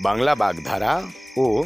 বাংলা বাগধারা ও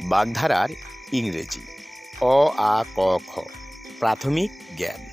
বাগধারার ইংরেজি। অ, আ, ক, খ। প্রাথমিক জ্ঞান।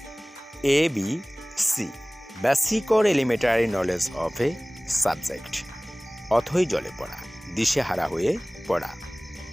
A, B, C. Basic or elementary knowledge of a subject অথই জলে পড়া, দিশেহারা হয়ে পড়া।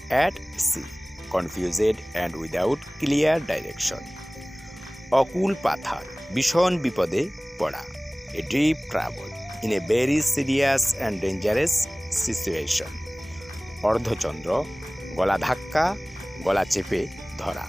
At sea confused and without clear direction অকুল পাথার, ভীষণ বিপদে পড়া। A deep travel in a very serious and dangerous situation অর্ধচন্দ্র, গলা ধাক্কা, গলা চেপে ধরা।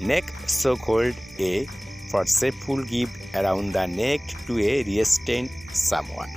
Neck soak hold a forceful give around the neck to a resistant someone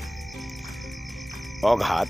অঘাত,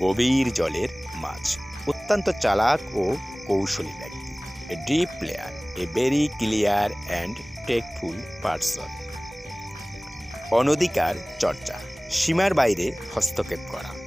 গভীর জলের মাছ। অত্যন্ত চালাক ও কৌশলী ব্যক্তি। A deep player a very clear and tactful person অনধিকার চর্চা, সীমার বাইরে হস্তক্ষেপ করা।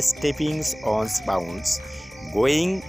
Steppings one's bounds going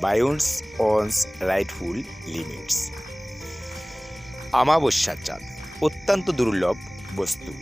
bounds one's rightful limits আমাবস্যার চাঁদ, অত্যন্ত দুর্লভ বস্তু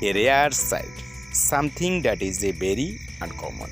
a rare side something that is a very uncommon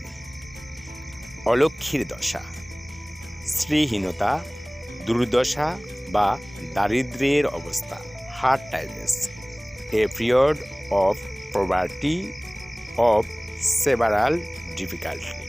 অলক্ষীর দশা শ্রীহীনতা দুর্দশা বা দারিদ্র্যের অবস্থা hard timeness a period of poverty of several difficulty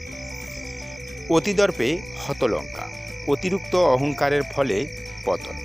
অতিদর্পে হতলঙ্কা, অতিরিক্ত অহংকারের ফলে পতন।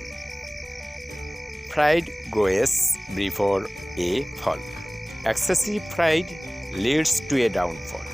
Pride grows before a fall excessive pride leads to a downfall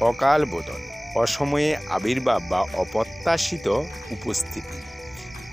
অকাল বোধন অসময়ে আবির্ভাব বা অপ্রত্যাশিত উপস্থিতি।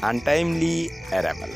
Untimely arrival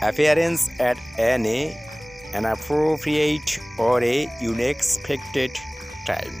appearance at an a an appropriate or a unexpected time